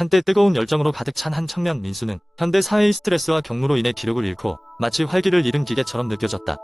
한때 뜨거운 열정으로 가득 찬 한 청년 민수는 현대 사회의 스트레스와 경무로 인해 기력을 잃고 마치 활기를 잃은 기계처럼 느껴졌다.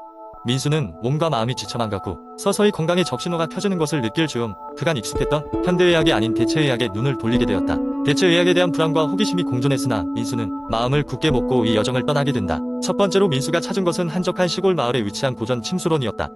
민수는 몸과 마음이 지쳐만 갔고 서서히 건강에 적신호가 켜지는 것을 느낄 즈음 그간 익숙했던 현대의학이 아닌 대체의학에 눈을 돌리게 되었다. 대체의학에 대한 불안과 호기심이 공존했으나 민수는 마음을 굳게 먹고 이 여정을 떠나게 된다. 첫 번째로 민수가 찾은 것은 한적한 시골 마을에 위치한 고전 침수론이었다.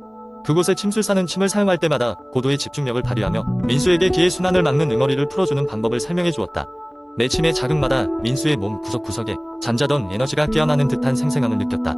그곳에 침술사는 침을 사용할 때마다 고도의 집중력을 발휘하며 민수에게 기의 순환을 막는 응어리를 풀어주는 방법을 설명해 주었다. 매 침의 자극마다 민수의 몸 구석구석에 잠자던 에너지가 깨어나는 듯한 생생함을 느꼈다.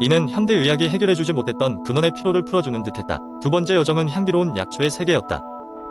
이는 현대의학이 해결해주지 못했던 근원의 피로를 풀어주는 듯했다. 두 번째 여정은 향기로운 약초의 세계였다.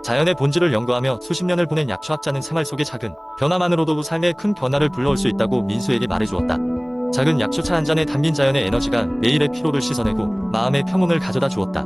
자연의 본질을 연구하며 수십 년을 보낸 약초학자는 생활 속의 작은 변화만으로도 삶에 큰 변화를 불러올 수 있다고 민수에게 말해주었다. 작은 약초차 한 잔에 담긴 자연의 에너지가 매일의 피로를 씻어내고 마음의 평온을 가져다 주었다.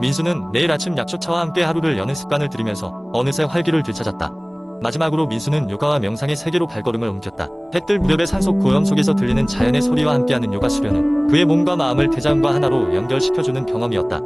민수는 매일 아침 약초차와 함께 하루를 여는 습관을 들이면서 어느새 활기를 되찾았다. 마지막으로 민수는 요가와 명상의 세계로 발걸음을 옮겼다. 해뜰 무렵의 산속 고염 속에서 들리는 자연의 소리와 함께하는 요가 수련은 그의 몸과 마음을 대자연과 하나로 연결시켜주는 경험이었다.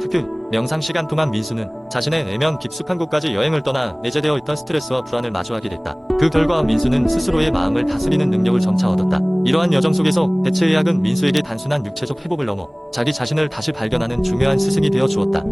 특히 명상 시간 동안 민수는 자신의 내면 깊숙한 곳까지 여행을 떠나 내재되어 있던 스트레스와 불안을 마주하게 됐다. 그 결과 민수는 스스로의 마음을 다스리는 능력을 점차 얻었다. 이러한 여정 속에서 대체의학은 민수에게 단순한 육체적 회복을 넘어 자기 자신을 다시 발견하는 중요한 스승이 되어 주었다.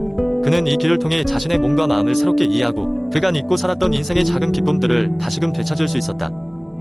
그는 이 길을 통해 자신의 몸과 마음을 새롭게 이해하고 그간 잊고 살았던 인생의 작은 기쁨들을 다시금 되찾을 수 있었다.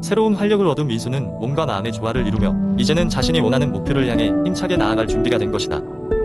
새로운 활력을 얻은 민수는 몸과 마음의 조화를 이루며 이제는 자신이 원하는 목표를 향해 힘차게 나아갈 준비가 된 것이다.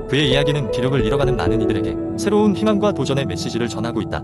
그의 이야기는 기력을 잃어가는 많은 이들에게 새로운 희망과 도전의 메시지를 전하고 있다.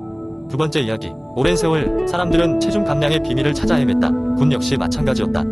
두 번째 이야기. 오랜 세월 사람들은 체중 감량의 비밀을 찾아 헤맸다. 군 역시 마찬가지였다.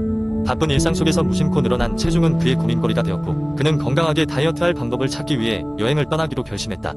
바쁜 일상 속에서 무심코 늘어난 체중은 그의 고민거리가 되었고 그는 건강하게 다이어트할 방법을 찾기 위해 여행을 떠나기로 결심했다.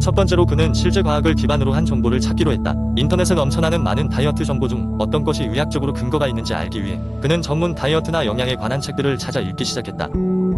첫 번째로 그는 실제 과학을 기반으로 한 정보를 찾기로 했다. 인터넷에 넘쳐나는 많은 다이어트 정보 중 어떤 것이 의학적으로 근거가 있는지 알기 위해 그는 전문 다이어트나 영양에 관한 책들을 찾아 읽기 시작했다.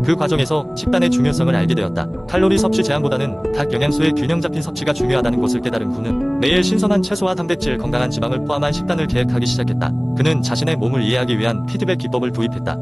그 과정에서 식단의 중요성을 알게 되었다. 칼로리 섭취 제한보다는 닭 영양소의 균형 잡힌 섭취가 중요하다는 것을 깨달은 후는 매일 신선한 채소와 단백질, 건강한 지방을 포함한 식단을 계획하기 시작했다. 그는 자신의 몸을 이해하기 위한 피드백 기법을 도입했다.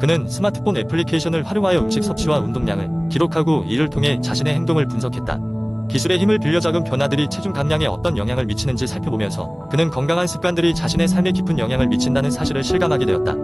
그는 스마트폰 애플리케이션을 활용하여 음식 섭취와 운동량을 기록하고 이를 통해 자신의 행동을 분석했다. 기술의 힘을 빌려 작은 변화들이 체중 감량에 어떤 영향을 미치는지 살펴보면서 그는 건강한 습관들이 자신의 삶에 깊은 영향을 미친다는 사실을 실감하게 되었다.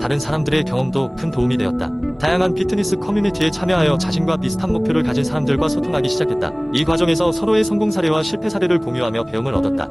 다른 사람들의 경험도 큰 도움이 되었다. 다양한 피트니스 커뮤니티에 참여하여 자신과 비슷한 목표를 가진 사람들과 소통하기 시작했다. 이 과정에서 서로의 성공 사례와 실패 사례를 공유하며 배움을 얻었다.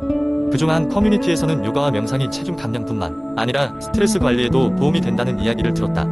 그중 한 커뮤니티에서는 요가와 명상이 체중 감량뿐만 아니라 스트레스 관리에도 도움이 된다는 이야기를 들었다.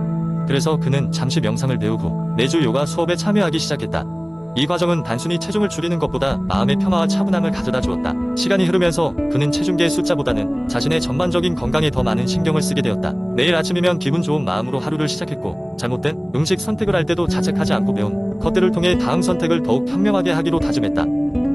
그래서 그는 잠시 명상을 배우고 매주 요가 수업에 참여하기 시작했다. 이 과정은 단순히 체중을 줄이는 것보다 마음의 평화와 차분함을 가져다 주었다. 시간이 흐르면서 그는 체중계의 숫자보다는 자신의 전반적인 건강에 더 많은 신경을 쓰게 되었다. 매일 아침이면 기분 좋은 마음으로 하루를 시작했고 잘못된 음식 선택을 할 때도 자책하지 않고 배운 것들을 통해 다음 선택을 더욱 현명하게 하기로 다짐했다.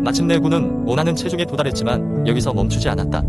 마침내 그는 원하는 체중에 도달했지만 여기서 멈추지 않았다.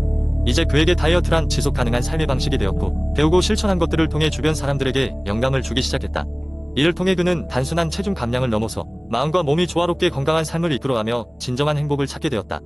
이제 그에게 다이어트란 지속 가능한 삶의 방식이 되었고 배우고 실천한 것들을 통해 주변 사람들에게 영감을 주기 시작했다. 이를 통해 그는 단순한 체중 감량을 넘어서 마음과 몸이 조화롭게 건강한 삶을 이끌어가며 진정한 행복을 찾게 되었다.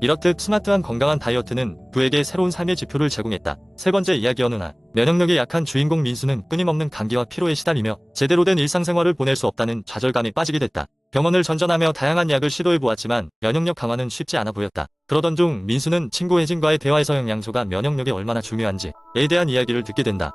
이렇듯 스마트한 건강한 다이어트는 그에게 새로운 삶의 지표를 제공했다. 세 번째 이야기 어느 날 면역력이 약한 주인공 민수는 끊임없는 감기와 피로에 시달리며 제대로 된 일상생활을 보낼 수 없다는 좌절감에 빠지게 됐다. 병원을 전전하며 다양한 약을 시도해 보았지만 면역력 강화는 쉽지 않아 보였다. 그러던 중 민수는 친구 혜진과의 대화에서 영양소가 면역력에 얼마나 중요한지에 대한 이야기를 듣게 된다.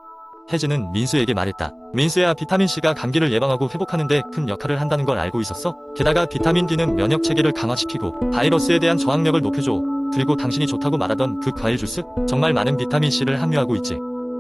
혜진은 민수에게 말했다. 민수야 비타민C가 감기를 예방하고 회복하는 데 큰 역할을 한다는 걸 알고 있었어? 게다가 비타민 D는 면역 체계를 강화시키고 바이러스에 대한 저항력을 높여줘. 그리고 당신이 좋다고 말하던 그 과일 주스? 정말 많은 비타민C를 함유하고 있지.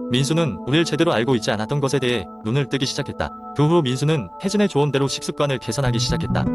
민수는 우릴 제대로 알고 있지 않았던 것에 대해 눈을 뜨기 시작했다. 그 후 민수는 혜진의 조언대로 식습관을 개선하기 시작했다.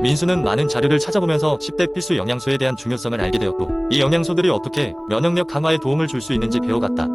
민수는 많은 자료를 찾아보면서 10대 필수 영양소에 대한 중요성을 알게 되었고 이 영양소들이 어떻게 면역력 강화에 도움을 줄 수 있는지 배워갔다.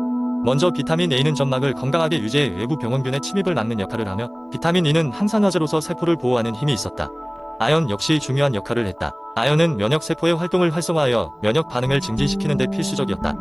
먼저 비타민 A는 점막을 건강하게 유지해 외부 병원균의 침입을 막는 역할을 하며 비타민 E는 항산화제로서 세포를 보호하는 힘이 있었다. 아연 역시 중요한 역할을 했다. 아연은 면역세포의 활동을 활성화하여 면역 반응을 증진시키는 데 필수적이었다.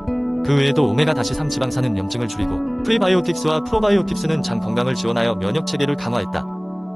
그 외에도 오메가-3 지방산은 염증을 줄이고 프리바이오틱스와 프로바이오틱스는 장 건강을 지원하여 면역 체계를 강화했다.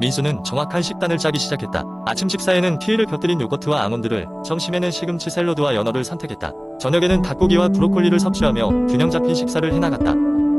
민수는 정확한 식단을 짜기 시작했다. 아침 식사에는 키위를 곁들인 요거트와 아몬드를, 점심에는 시금치 샐러드와 연어를 선택했다. 저녁에는 닭고기와 브로콜리를 섭취하며 균형 잡힌 식사를 해나갔다.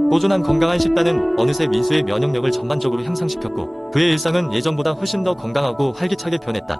꾸준한 건강한 식단은 어느새 민수의 면역력을 전반적으로 향상시켰고 그의 일상은 예전보다 훨씬 더 건강하고 활기차게 변했다.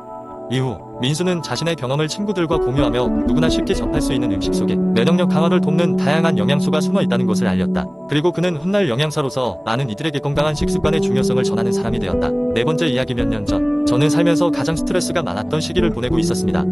이후 민수는 자신의 경험을 친구들과 공유하며 누구나 쉽게 접할 수 있는 음식 속에 면역력 강화를 돕는 다양한 영양소가 숨어 있다는 것을 알렸다. 그리고 그는 훗날 영양사로서 많은 이들에게 건강한 식습관의 중요성을 전하는 사람이 되었다. 네 번째 이야기 몇 년 전, 저는 살면서 가장 스트레스가 많았던 시기를 보내고 있었습니다.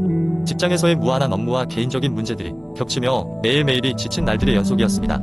직장에서의 무한한 업무와 개인적인 문제들이 겹치며 매일매일이 지친 날들의 연속이었습니다.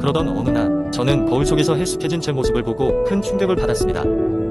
그러던 어느 날, 저는 거울 속에서 헬쑥해진 제 모습을 보고 큰 충격을 받았습니다.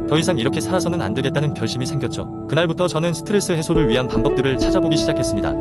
더 이상 이렇게 살아서는 안 되겠다는 결심이 생겼죠. 그날부터 저는 스트레스 해소를 위한 방법들을 찾아보기 시작했습니다.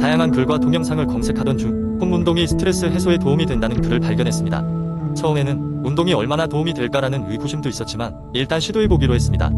다양한 글과 동영상을 검색하던 중 홈운동이 스트레스 해소에 도움이 된다는 글을 발견했습니다. 처음에는 운동이 얼마나 도움이 될까라는 의구심도 있었지만 일단 시도해보기로 했습니다.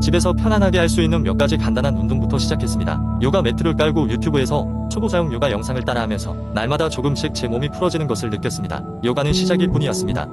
집에서 편안하게 할 수 있는 몇 가지 간단한 운동부터 시작했습니다. 요가 매트를 깔고 유튜브에서 초보자용 요가 영상을 따라하면서 날마다 조금씩 제 몸이 풀어지는 것을 느꼈습니다. 요가는 시작일 뿐이었습니다.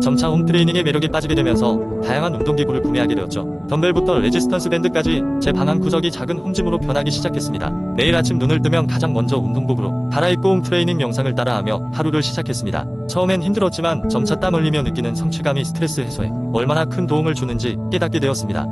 점차 홈트레이닝의 매력에 빠지게 되면서 다양한 운동기구를 구매하게 되었죠. 덤벨부터 레지스턴스 밴드까지 제방한 구석이 작은 홈짐으로 변하기 시작했습니다. 매일 아침 눈을 뜨면 가장 먼저 운동복으로 갈아입고 홈트레이닝 영상을 따라하며 하루를 시작했습니다. 처음엔 힘들었지만 점차 땀 흘리며 느끼는 성취감이 스트레스 해소에 얼마나 큰 도움을 주는지 깨닫게 되었습니다.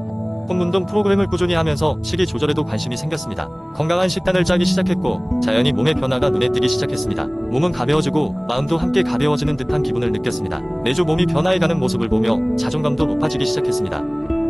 홈운동 프로그램을 꾸준히 하면서 식이 조절에도 관심이 생겼습니다. 건강한 식단을 짜기 시작했고 자연히 몸의 변화가 눈에 띄기 시작했습니다. 몸은 가벼워지고 마음도 함께 가벼워지는 듯한 기분을 느꼈습니다. 매주 몸이 변화해가는 모습을 보며 자존감도 높아지기 시작했습니다.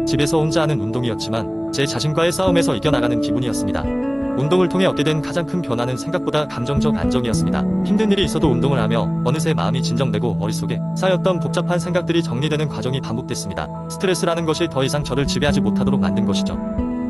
집에서 혼자 하는 운동이었지만 제 자신과의 싸움에서 이겨나가는 기분이었습니다. 운동을 통해 얻게 된 가장 큰 변화는 생각보다 감정적 안정이었습니다. 힘든 일이 있어도 운동을 하며 어느새 마음이 진정되고 머릿속에 쌓였던 복잡한 생각들이 정리되는 과정이 반복됐습니다. 스트레스라는 것이 더 이상 저를 지배하지 못하도록 만든 것이죠.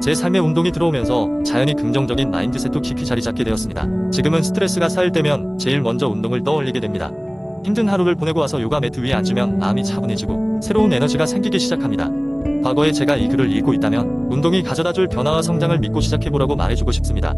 제 삶에 운동이 들어오면서 자연히 긍정적인 마인드셋도 깊이 자리 잡게 되었습니다. 지금은 스트레스가 쌓일 때면 제일 먼저 운동을 떠올리게 됩니다. 힘든 하루를 보내고 와서 요가 매트 위에 앉으면 마음이 차분해지고 새로운 에너지가 생기기 시작합니다. 과거에 제가 이 글을 읽고 있다면 운동이 가져다줄 변화와 성장을 믿고 시작해보라고 말해주고 싶습니다.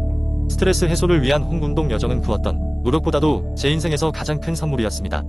스트레스 해소를 위한 홍운동 여정은 그 어떤 노력보다도 제 인생에서 가장 큰 선물이었습니다.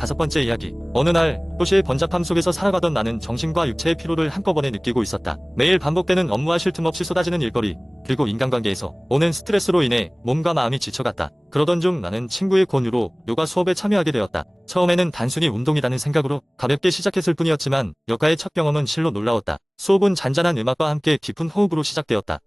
다섯 번째 이야기. 어느 날 도시의 번잡함 속에서 살아가던 나는 정신과 육체의 피로를 한꺼번에 느끼고 있었다. 매일 반복되는 업무와 쉴 틈 없이 쏟아지는 일거리, 그리고 인간관계에서 오는 스트레스로 인해 몸과 마음이 지쳐갔다. 그러던 중 나는 친구의 권유로 요가 수업에 참여하게 되었다. 처음에는 단순히 운동이라는 생각으로 가볍게 시작했을 뿐이었지만 요가의 첫 경험은 실로 놀라웠다. 수업은 잔잔한 음악과 함께 깊은 호흡으로 시작되었다.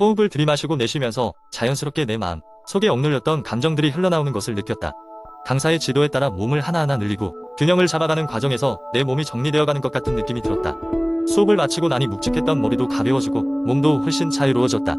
호흡을 들이마시고 내쉬면서 자연스럽게 내 마음 속에 억눌렸던 감정들이 흘러나오는 것을 느꼈다. 강사의 지도에 따라 몸을 하나하나 늘리고 균형을 잡아가는 과정에서 내 몸이 정리되어가는 것 같은 느낌이 들었다. 수업을 마치고 나니 묵직했던 머리도 가벼워지고 몸도 훨씬 자유로워졌다.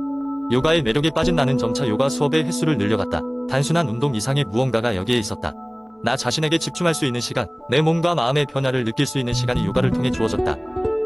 요가의 매력에 빠진 나는 점차 요가 수업의 횟수를 늘려갔다. 단순한 운동 이상의 무언가가 여기에 있었다. 나 자신에게 집중할 수 있는 시간, 내 몸과 마음의 변화를 느낄 수 있는 시간이 요가를 통해 주어졌다.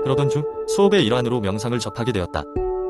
그러던 중 수업의 일환으로 명상을 접하게 되었다.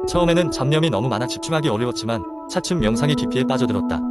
처음에는 잡념이 너무 많아 집중하기 어려웠지만 차츰 명상의 깊이에 빠져들었다.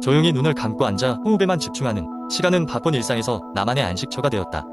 조용히 눈을 감고 앉아 호흡에만 집중하는 시간은 바쁜 일상에서 나만의 안식처가 되었다.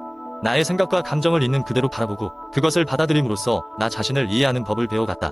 나의 생각과 감정을 있는 그대로 바라보고 그것을 받아들임으로써 나 자신을 이해하는 법을 배워갔다.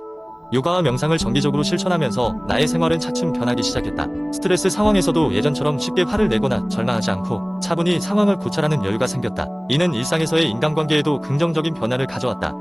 요가와 명상을 정기적으로 실천하면서 나의 생활은 차츰 변하기 시작했다. 스트레스 상황에서도 예전처럼 쉽게 화를 내거나 절망하지 않고 차분히 상황을 고찰하는 여유가 생겼다. 이는 일상에서의 인간관계에도 긍정적인 변화를 가져왔다.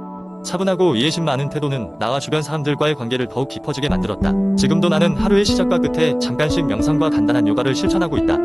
차분하고 이해심 많은 태도는 나와 주변 사람들과의 관계를 더욱 깊어지게 만들었다. 지금도 나는 하루의 시작과 끝에 잠깐씩 명상과 간단한 요가를 실천하고 있다.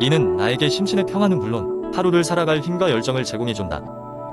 이는 나에게 심신의 평화는 물론 하루를 살아갈 힘과 열정을 제공해준다.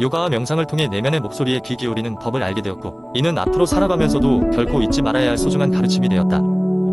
요가와 명상을 통해 내면의 목소리에 귀 기울이는 법을 알게 되었고, 이는 앞으로 살아가면서도 결코 잊지 말아야 할 소중한 가르침이 되었다.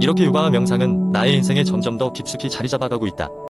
이렇게 요가와 명상은 나의 인생에 점점 더 깊숙이 자리 잡아가고 있다.